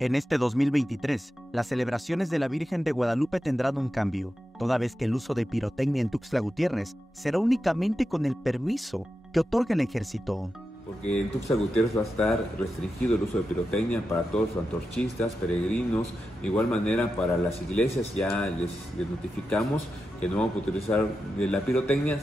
En este 2023, las celebraciones de la Virgen de Guadalupe tendrán un cambio, toda vez que el uso de pirotecnia en Tuxtla Gutiérrez será únicamente con el permiso que otorga el ejército. Porque en Tuxtla Gutiérrez va a estar restringido el uso de pirotecnia para todos los antorchistas, peregrinos, de igual manera para las iglesias ya les, notificamos que no vamos a utilizar la pirotecnia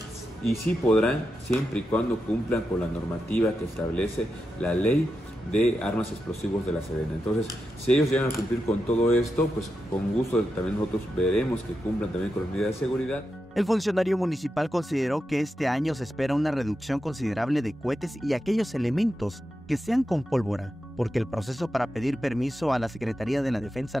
y sí podrán siempre y cuando cumplan con la normativa que establece la ley de armas explosivos de la Sedena. Entonces, si ellos llegan a cumplir con todo esto, pues con gusto también nosotros veremos que cumplan también con las medidas de seguridad. El funcionario municipal consideró que este año se espera una reducción considerable de cohetes y aquellos elementos que sean con pólvora, porque el proceso para pedir permiso a la Secretaría de la Defensa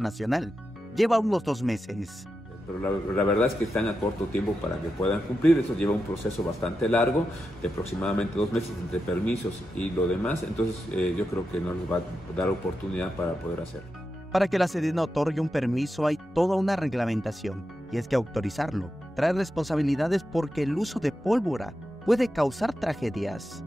Nacional lleva unos dos meses pero la, verdad es que están a corto tiempo para que puedan cumplir. Eso lleva un proceso bastante largo, de aproximadamente dos meses entre permisos y lo demás. Entonces eh, yo creo que no les va a dar oportunidad para poder hacerlo. Para que la Sedena otorgue un permiso hay toda una reglamentación, y es que autorizarlo trae responsabilidades porque el uso de pólvora puede causar tragedias.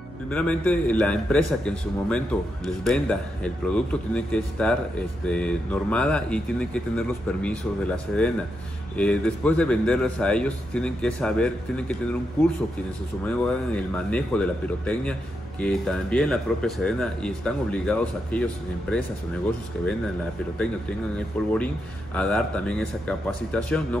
Primeramente, la empresa que en su momento les venda el producto tiene que estar este, normada y tiene que tener los permisos de la Sedena. Eh, después de venderlas a ellos, tienen que saber, tienen que tener un curso quienes en su momento hagan el manejo de la pirotecnia que también la propia Sedena y están obligados a aquellas empresas o negocios que vendan la pirotecnia tengan el polvorín a dar también esa capacitación. No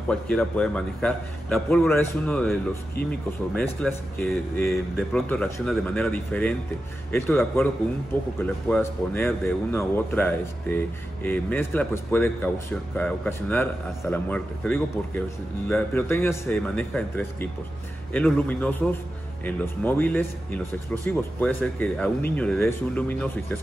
cualquiera puede manejar. La pólvora es uno de los químicos o mezclas que eh, de pronto reacciona de manera diferente. Esto de acuerdo con un poco que le puedas poner de una u otra este, eh, mezcla, pues puede ocasionar hasta la muerte. Te digo porque la pirotecnia se maneja en tres tipos. En los luminosos, en los móviles y en los explosivos. Puede ser que a un niño le des un luminoso y estés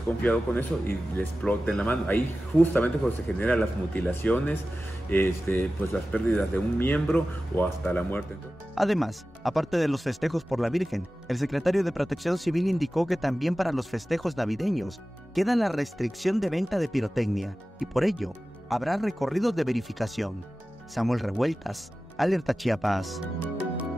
confiado con eso y le explote en la mano. Ahí justamente cuando se generan las mutilaciones, este, pues las pérdidas de un miembro o hasta la muerte. Además, aparte de los festejos por la Virgen, el secretario de Protección Civil indicó que también para los festejos navideños queda la restricción de venta de pirotecnia y por ello habrá recorridos de verificación. Samuel Revueltas, Alerta Chiapas.